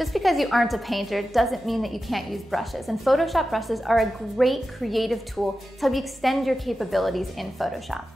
Just because you aren't a painter doesn't mean that you can't use brushes, and Photoshop brushes are a great creative tool to help you extend your capabilities in Photoshop.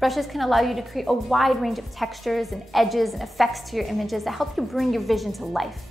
Brushes can allow you to create a wide range of textures and edges and effects to your images that help you bring your vision to life.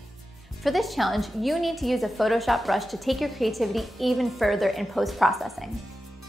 For this challenge, you need to use a Photoshop brush to take your creativity even further in post-processing.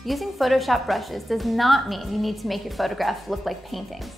Using Photoshop brushes does not mean you need to make your photographs look like paintings.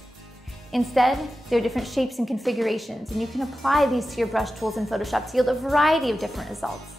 Instead, there are different shapes and configurations, and you can apply these to your brush tools in Photoshop to yield a variety of different results.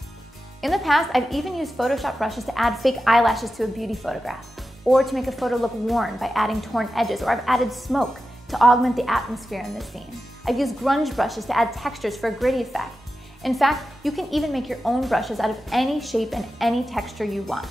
In the past, I've even used Photoshop brushes to add fake eyelashes to a beauty photograph, or to make a photo look worn by adding torn edges, or I've added smoke to augment the atmosphere in the scene. I've used grunge brushes to add textures for a gritty effect. In fact, you can even make your own brushes out of any shape and any texture you want.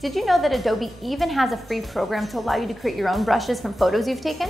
Did you know that Adobe even has a free program to allow you to create your own brushes from photos you've taken?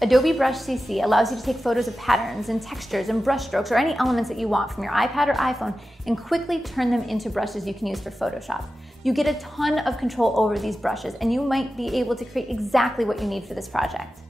Adobe Brush CC allows you to take photos of patterns and textures and brush strokes or any elements that you want from your iPad or iPhone and quickly turn them into brushes you can use for Photoshop. You get a ton of control over these brushes and you might be able to create exactly what you need for this project.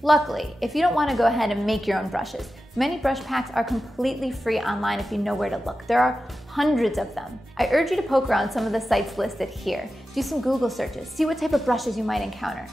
Luckily, if you don't want to go ahead and make your own brushes, many brush packs are completely free online if you know where to look. There are hundreds of them. I urge you to poke around some of the sites listed here. Do some Google searches, see what type of brushes you might encounter.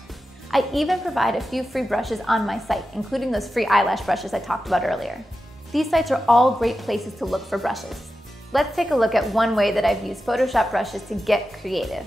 I even provide a few free brushes on my site, including those free eyelash brushes I talked about earlier. These sites are all great places to look for brushes. Let's take a look at one way that I've used Photoshop brushes to get creative.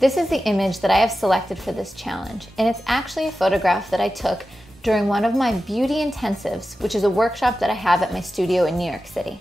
This is the image that I have selected for this challenge, and it's actually a photograph that I took during one of my beauty intensives, which is a workshop that I have at my studio in New York City.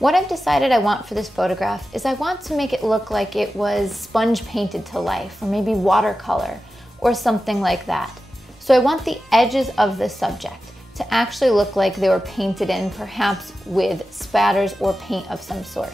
What I've decided I want for this photograph is I want to make it look like it was sponge painted to life, or maybe watercolor, or something like that. So I want the edges of the subject to actually look like they were painted in, perhaps with spatters or paint of some sort.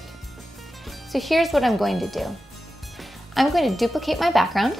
So here's what I'm going to do. I'm going to duplicate my background.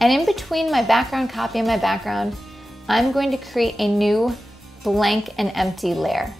And in between my background copy and my background, I'm going to create a new blank and empty layer.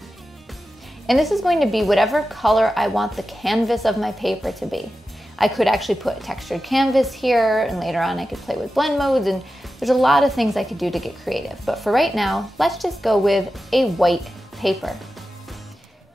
And this is going to be whatever color I want the canvas of my paper to be. I could actually put textured canvas here and later on I could play with blend modes and there's a lot of things I could do to get creative. But for right now, let's just go with a white paper.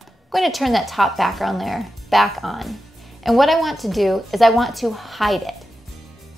I'm going to turn that top background layer back on. And what I want to do is I want to hide it.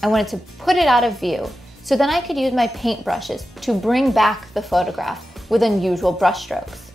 I wanted to put it out of view so then I could use my paint brushes to bring back the photograph with unusual brush strokes.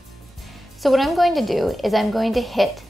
So what I'm going to do is I'm going to hit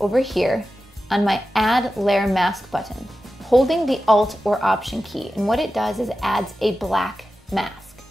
over here on my Add Layer Mask button, holding the Alt or Option key. And what it does is adds a black mask.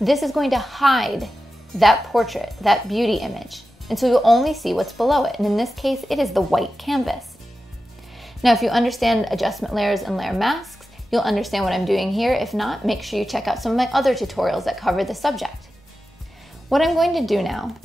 This is going to hide that portrait, that beauty image. And so you'll only see what's below it. And in this case, it is the white canvas. Now, if you understand adjustment layers and layer masks, you'll understand what I'm doing here. If not, make sure you check out some of my other tutorials that cover the subject. What I'm going to do now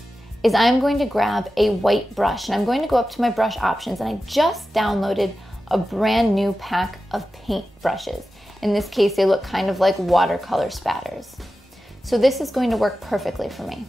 is I'm going to grab a white brush and I'm going to go up to my brush options and I just downloaded a brand new pack of paint brushes. In this case, they look kind of like watercolor spatters. So this is going to work perfectly for me.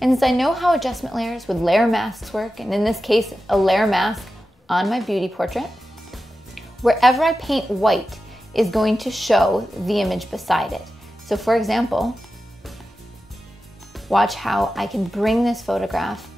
And since I know how adjustment layers with layer masks work, and in this case, a layer mask on my beauty portrait, wherever I paint white is going to show the image beside it. So for example, Watch how I can bring this photograph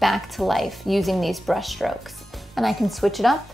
back to life using these brush strokes. And I can switch it up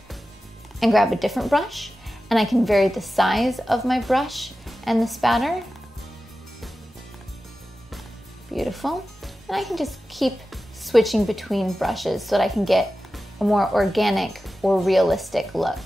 and grab a different brush and I can vary the size of my brush and the spatter. Beautiful. And I can just keep switching between brushes so that I can get a more organic or realistic look.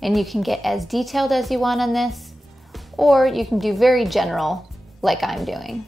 And you can get as detailed as you want on this or you can do very general like I'm doing.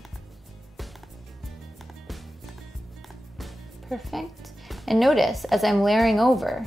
Perfect. And notice as I'm layering over,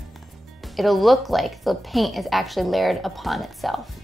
it'll look like the paint is actually layered upon itself.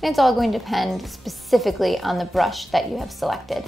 And it's all going to depend specifically on the brush that you have selected.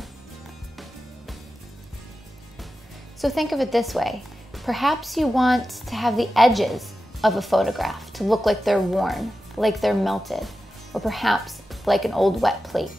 So think of it this way. Perhaps you want to have the edges of a photograph to look like they're worn, like they're melted, or perhaps like an old wet plate.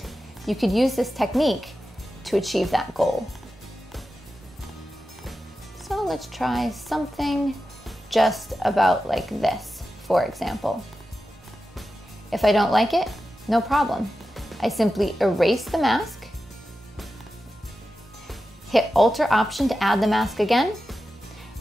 You could use this technique to achieve that goal. So let's try something just about like this, for example. If I don't like it, no problem. I simply erase the mask, hit Alt or Option to add the mask again,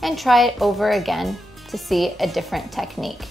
and try it over again to see a different technique.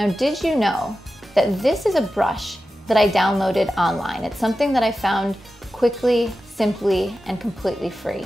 Now, did you know that this is a brush that I downloaded online? It's something that I found quickly, simply, and completely free.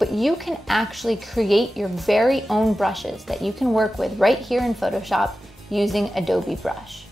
But you can actually create your very own brushes that you can work with right here in Photoshop using Adobe Brush.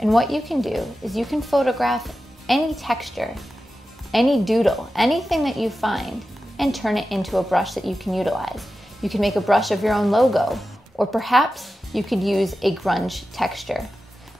And what you can do is you can photograph any texture, any doodle, anything that you find, and turn it into a brush that you can utilize. You can make a brush of your own logo, or perhaps you could use a grunge texture.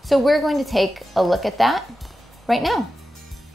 So we're going to take a look at that right now.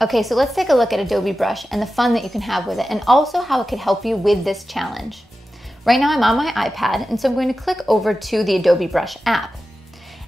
Okay, so let's take a look at Adobe Brush and the fun that you can have with it and also how it could help you with this challenge. Right now I'm on my iPad and so I'm going to click over to the Adobe Brush app.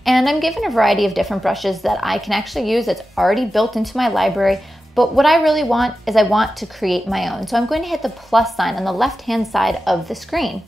And I'm given a variety of different brushes that I can actually use that's already built into my library, but what I really want is I want to create my own. So I'm going to hit the plus sign on the left-hand side of the screen.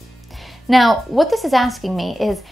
Now, what this is asking me is,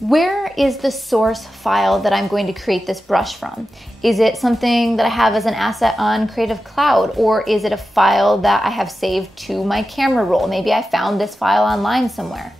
where is the source file that I'm going to create this brush from? Is it something that I have as an asset on Creative Cloud or is it a file that I have saved to my camera roll? Maybe I found this file online somewhere.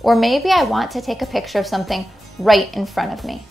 Or maybe I want to take a picture of something right in front of me.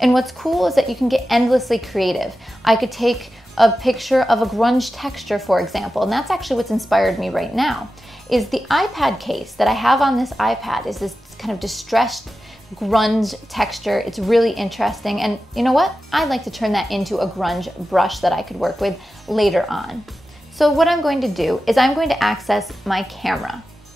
And what's cool is that you can get endlessly creative. I could take a picture of a grunge texture, for example, and that's actually what's inspired me right now, is the iPad case that I have on this iPad is this kind of distressed grunge texture. It's really interesting. And you know what? I'd like to turn that into a grunge brush that I could work with later on. So what I'm going to do is I'm going to access my camera.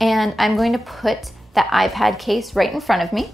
And I'm going to put that iPad case right in front of me.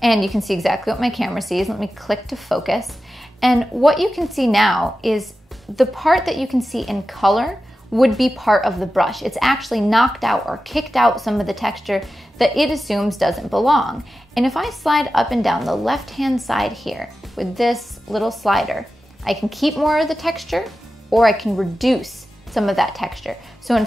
And you can see exactly what my camera sees. Let me click to focus. And what you can see now is the part that you can see in color would be part of the brush. It's actually knocked out or kicked out some of the texture that it assumes doesn't belong. And if I slide up and down the left-hand side here with this little slider, I can keep more of the texture or I can reduce some of that texture. So in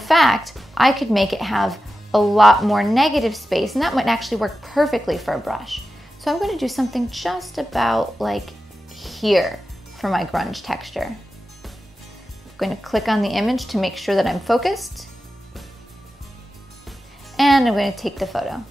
fact, I could make it have a lot more negative space and that might actually work perfectly for a brush. So I'm gonna do something just about like here for my grunge texture. I'm going to click on the image to make sure that I'm focused. And I'm going to take the photo.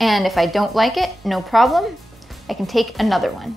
And if I don't like it, no problem. I can take another one.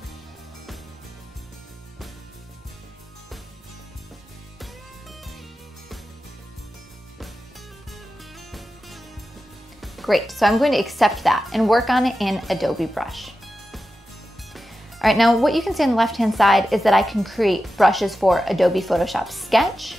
Great, so I'm going to accept that and work on it in Adobe Brush. All right, now what you can see on the left-hand side is that I can create brushes for Adobe Photoshop Sketch.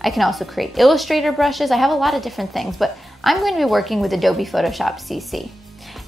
I can also create Illustrator brushes. I have a lot of different things, but I'm going to be working with Adobe Photoshop CC.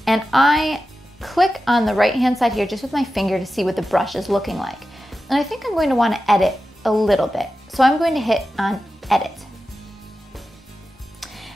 And I click on the right-hand side here just with my finger to see what the brush is looking like. And I think I'm going to want to edit a little bit. So I'm going to hit on Edit.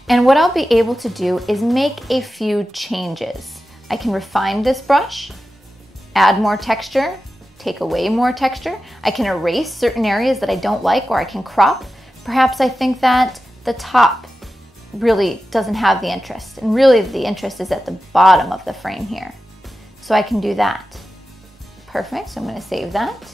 And what I'll be able to do is make a few changes. I can refine this brush add more texture, take away more texture. I can erase certain areas that I don't like or I can crop. Perhaps I think that the top really doesn't have the interest and really the interest is at the bottom of the frame here. So I can do that. Perfect, so I'm gonna save that.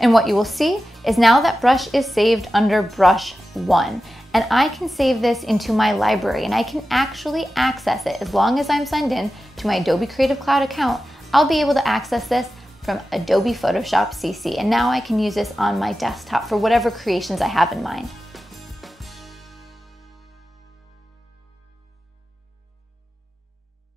And what you will see is now that brush is saved under brush one and I can save this into my library and I can actually access it as long as I'm signed in to my Adobe Creative Cloud account I'll be able to access this from Adobe Photoshop CC and now I can use this on my desktop for whatever creations I have in mind.